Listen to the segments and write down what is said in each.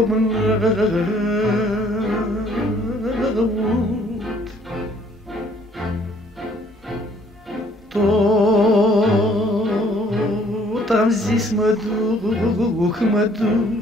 omlăut. Tot am zis mă duc, mă duc,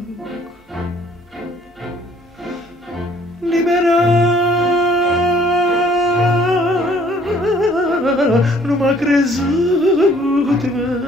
nu m-a crezut, mă.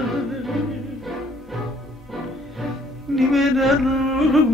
Nimeni nu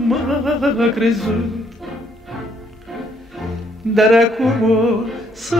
m-a crezut. Dar acum o să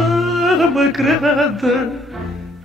mă creadă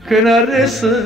Că n-are să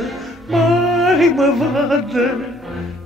mai mă vadă.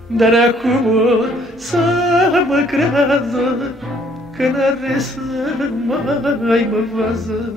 Dar acum o să mă creadă Că n-are să mai mă vază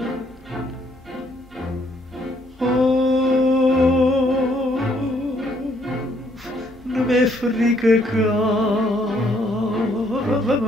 nu mi-e frică că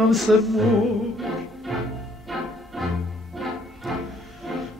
am să mor.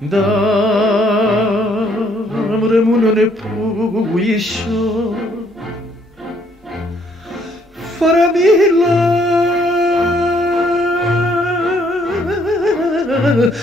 Dar îmi rămân un epuișor Fără milă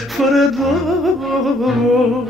Fără dor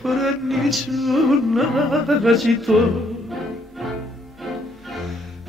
Fără niciun agitor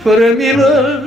Fără milă,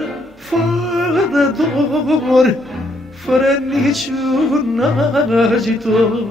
fără dor fără niciun agitor.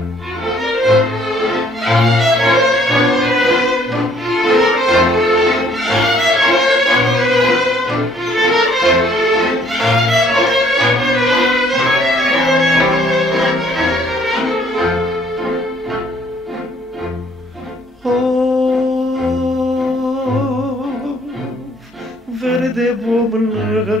Verde bomlău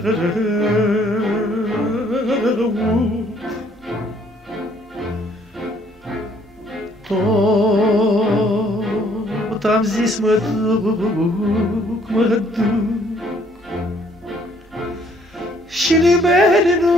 Tot am zis mă duc, mă duc. Și nimeni nu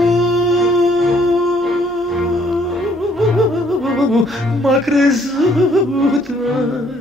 m-a crezut mai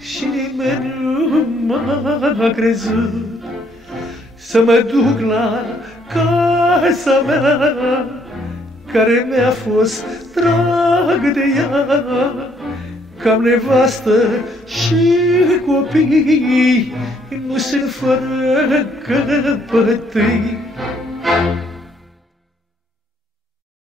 și nimeni nu m-a crezut Să mă duc la casa mea Care mi-a fost drag de ea. Cam nevastă și copii Nu sunt fără căpătâi